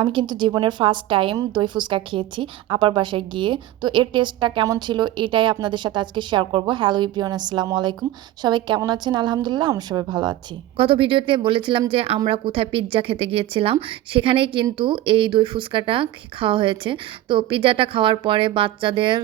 আমি কিন্তু জীবনের ফার্স্ট টাইম দই ফুচকা খেয়েছি আপার বাসায় গিয়ে। তো এর টেস্টটা কেমন ছিল এটাই আপনাদের সাথে আজকে শেয়ার করব। হ্যালো ইব্রিয়ন আসসালামু আলাইকুম। সবাই কেমন আছেন? আলহামদুলিল্লাহ, আমরা সবাই ভালো আছি। গত ভিডিওতে বলেছিলাম যে আমরা কোথায় পিৎজা খেতে গিয়েছিলাম, সেখানেই কিন্তু এই দই ফুচকাটা খাওয়া হয়েছে। তো পিৎজাটা খাওয়ার পরে বাচ্চাদের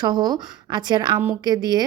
সহ আছে আর আম্মুকে দিয়ে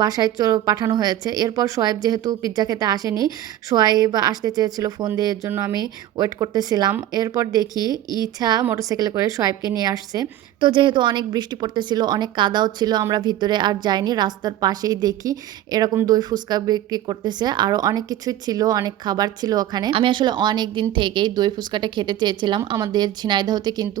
বাসায় পাঠানো হয়েছে। এরপর সোয়েব যেহেতু পিৎজা খেতে আসেনি সোয়েব আসতে চেয়েছিল ফোন দিয়ে, এর জন্য আমি ওয়েট করতেছিলাম। এরপর দেখি ইচ্ছা মোটরসাইকেলে করে সোয়েবকে নিয়ে আসছে। তো যেহেতু অনেক বৃষ্টি পড়তেছিল, অনেক কাদাও ছিল, আমরা ভিতরে আর যাইনি, রাস্তার পাশেই দেখি এরকম দই ফুচকা বিক্রি করতেছে। আরও অনেক কিছুই ছিল, অনেক খাবার ছিল ওখানে। আমি আসলে অনেক দিন থেকেই দই ফুচকাটা খেতে চেয়েছিলাম। আমাদের ঝিনাইদহতে কিন্তু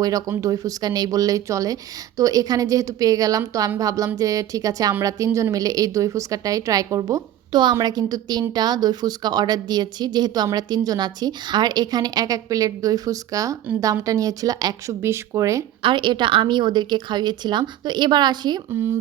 ওই রকম দই ফুচকা নেই বললেই চলে। তো এখানে যেহেতু পেয়ে গেলাম, তো আমি ভাবলাম যে ঠিক আছে, আমরা তিনজন মিলে এই দই ফুচকাটাই ট্রাই করব। তো আমরা কিন্তু তিনটা দই ফুচকা অর্ডার দিয়েছি, যেহেতু আমরা তিনজন আছি। আর এখানে এক এক প্লেট দই ফুচকা দামটা নিয়েছিল একশো বিশ করে। আর এটা আমি ওদেরকে খাইয়েছিলাম। তো এবার আসি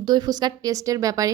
দই ফুচকার টেস্টের ব্যাপারে।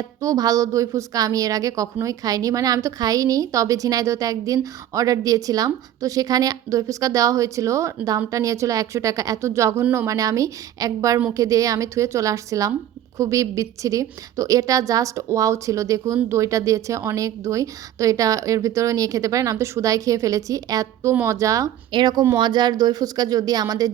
এত ভালো দই ফুচকা আমি এর আগে কখনোই খাইনি। মানে আমি তো খাইনি, তবে ঝিনাইদহতে একদিন অর্ডার দিয়েছিলাম। তো সেখানে দই ফুচকা দেওয়া হয়েছিল, দামটা নিয়েছিল একশো টাকা। এত জঘন্য মানে আমি একবার মুখে দিয়ে আমি থুয়ে চলে আসছিলাম। খুবই বিচ্ছিরি। তো এটা জাস্ট ওয়াও ছিল। দেখুন, দইটা দিয়েছে অনেক দই। তো এটা এর ভিতরে নিয়ে খেতে পারেন। আমি তো সুদাই খেয়ে ফেলেছি। এত মজা। এরকম মজার দই ফুচকা যদি আমাদের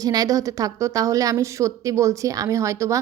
ঝিনাইদহতে থাকতো, তাহলে আমি সত্যি বলছি, আমি হয়তোবা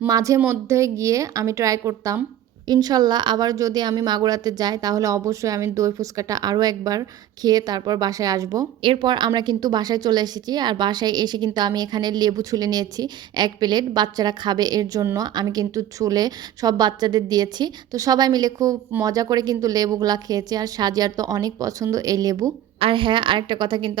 মাঝে মধ্যে গিয়ে আমি ট্রাই করতাম। ইনশাল্লাহ আবার যদি আমি মাগুরাতে যাই, তাহলে অবশ্যই আমি দই ফুচকাটা আরও একবার খেয়ে তারপর বাসায় আসব। এরপর আমরা কিন্তু বাসায় চলে এসেছি আর বাসায় এসে কিন্তু আমি এখানে লেবু ছুলে নিয়েছি, এক প্লেট। বাচ্চারা খাবে এর জন্য। আমি কিন্তু ছুলে সব বাচ্চাদের দিয়েছি। তো সবাই মিলে খুব মজা করে কিন্তু লেবুগুলা খেয়েছি। আর সাজিয়ার তো অনেক পছন্দ এই লেবু। আর হ্যাঁ আরেকটা কথা কিন্তু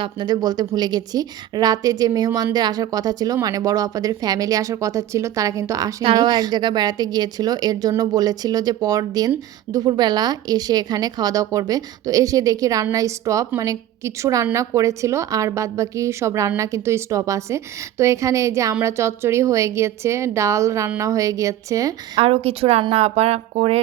আপনাদের বলতে ভুলে গেছি। রাতে যে মেহমানদের আসার কথা ছিল মানে বড় আপাদের ফ্যামিলি আসার কথা ছিল, তারা কিন্তু আসে তারাও এক জায়গায় বেড়াতে গিয়েছিল। এর জন্য বলেছিল যে পরদিন দুপুরবেলা এসে এখানে খাওয়া দাওয়া করবে। তো এসে দেখি রান্না স্টপ মানে কিছু রান্না করেছিল আর বাদবাকি সব রান্না কিন্তু স্টপ আছে। তো এখানে এই যে আমরা চচ্চড়ি হয়ে গিয়েছে ডাল রান্না হয়ে গিয়েছে। আরও কিছু রান্না আবার করে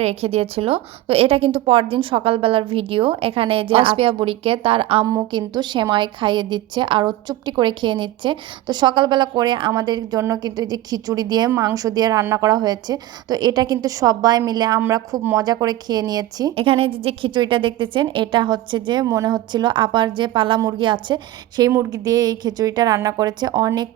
রেখে দিয়েছিল। তো এটা কিন্তু পরদিন সকালবেলার ভিডিও এখানে যে আসপিয়া বুড়িকে তার আম্মু কিন্তু সেমাই খাইয়ে দিচ্ছে আর ও চুপটি করে খেয়ে নিচ্ছে। তো সকালবেলা করে আমাদের জন্য কিন্তু এই যে খিচুড়ি দিয়ে মাংস দিয়ে রান্না করা হয়েছে। তো এটা কিন্তু সবাই মিলে আমরা খুব মজা করে খেয়ে নিয়েছি। এখানে যে- যে খিচুড়িটা দেখতেছেন এটা হচ্ছে যে মনে হচ্ছিল আবার যে পালা মুরগি আছে, সেই মুরগি দিয়ে এই খিচুড়িটা রান্না করেছে। অনেক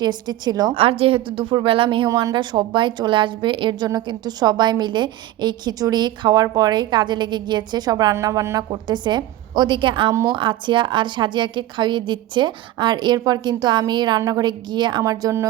টেস্টি ছিল। আর যেহেতু দুপুরবেলা মেহমানরা সবাই চলে আসবে, এর জন্য কিন্তু সবাই মিলে এই খিচুড়ি খাওয়ার পরেই কাজে লেগে গিয়েছে, সব রান্না বান্না করতেছে। ওদিকে আম্মু, আছিয়া আর সাজিয়াকে খাইয়ে দিচ্ছে। আর এরপর কিন্তু আমি রান্নাঘরে গিয়ে আমার জন্য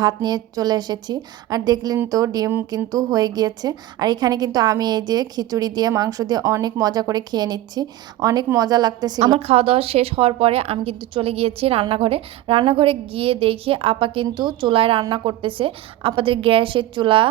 ভাত নিয়ে চলে এসেছি। আর দেখলেন তো ডিম কিন্তু হয়ে গিয়েছে। আর এখানে কিন্তু আমি এই যে খিচুড়ি দিয়ে, মাংস দিয়ে অনেক মজা করে খেয়ে নিচ্ছি। অনেক মজা লাগতেছে আমার খাওয়া দাওয়া শেষ হওয়ার পরে আমি কিন্তু চলে গিয়েছি রান্নাঘরে। রান্নাঘরে গিয়ে দেখি আপা কিন্তু চুলায় রান্না করতেছে। আপাদের গ্যাসের চুলা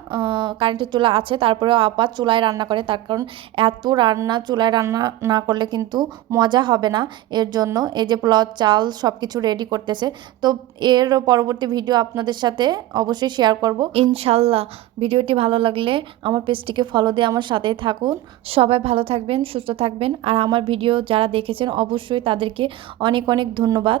কারেন্টের চুলা আছে। তারপরেও আপা চুলায় রান্না করে। তার কারণ এত রান্না, চুলায় রান্না না করলে কিন্তু মজা হবে না। এর জন্য এই যে পোলাও, চাল সব কিছু রেডি করতেছে। তো এর পরবর্তী ভিডিও আপনাদের সাথে অবশ্যই শেয়ার করব। ইনশাল্লাহ ভিডিওটি ভালো লাগলে আমার পেজটিকে ফলো দিয়ে আমার সাথেই থাকুন। সবাই ভালো থাকবেন, সুস্থ থাকবেন। আর আমার ভিডিও যারা দেখেছেন অবশ্যই তাদেরকে অনেক অনেক ধন্যবাদ।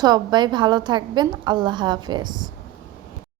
সবাই ভালো থাকবেন। আল্লাহ হাফেজ।